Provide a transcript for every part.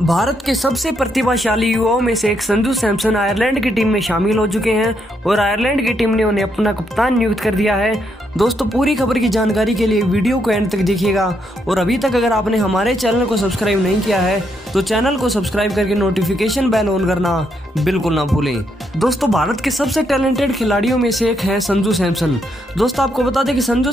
भारत के सबसे प्रतिभाशाली युवाओं में से एक संजू सैमसन आयरलैंड की टीम में शामिल हो चुके हैं और आयरलैंड की टीम ने उन्हें अपना कप्तान नियुक्त कर दिया है। दोस्तों, पूरी खबर की जानकारी के लिए वीडियो को एंड तक देखिएगा और अभी तक अगर आपने हमारे चैनल को सब्सक्राइब नहीं किया है तो चैनल को सब्सक्राइब करके नोटिफिकेशन बेल ऑन करना बिल्कुल ना भूलें। दोस्तों, भारत के सबसे टैलेंटेड खिलाड़ियों में से एक है संजू सैमसन। दोस्तों, आपको बता दें कि संजू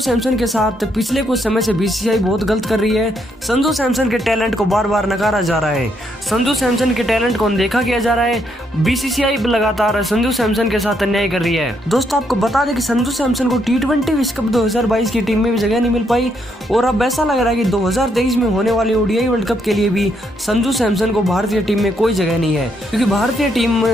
सैमसन के साथ पिछले कुछ समय से बीसीसीआई बहुत गलत कर रही है। संजू सैमसन के टैलेंट को बार बार नकारा जा रहा है। संजू सैमसन के टैलेंट को अनदेखा किया जा रहा है। बीसीसीआई लगातार संजू सैमसन के साथ अन्याय कर रही है। दोस्तों, आपको बता दें कि संजू सैमसन को टी ट्वेंटी विश्व कप 2022 की टीम में भी जगह नहीं मिल पाई। और अब ऐसा लग रहा है कि 2023 में होने वाले ओडीआई वर्ल्ड कप के लिए भी संजू सैमसन को भारतीय टीम में कोई जगह नहीं है। क्योंकि भारतीय टीम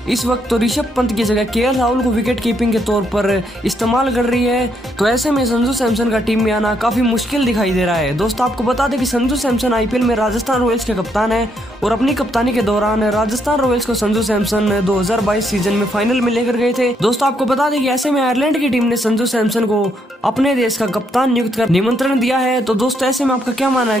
इस वक्त तो ऋषभ पंत की जगह के राहुल को विकेट कीपिंग के तौर पर इस्तेमाल कर रही है। तो ऐसे में संजू सैमसन का टीम में आना काफ़ी मुश्किल दिखाई दे रहा है। दोस्तों, आपको बता दें कि संजू सैमसन आईपीएल में राजस्थान रॉयल्स के कप्तान है और अपनी कप्तानी के दौरान राजस्थान रॉयल्स को संजू सैमसन 2022 सीज़न में फाइनल में लेकर गए थे। दोस्तों, आपको बता दें कि ऐसे में आयरलैंड की टीम ने संजू सैमसन को अपने देश का कप्तान नियुक्त कर निमंत्रण दिया है। तो दोस्तों, ऐसे में आपका क्या मानना है?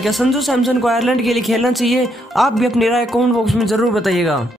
क्या संजू सैमसन को आयरलैंड के लिए खेलना चाहिए? आप भी अपने राय कमेंट बॉक्स में ज़रूर बताइएगा।